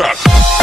cut.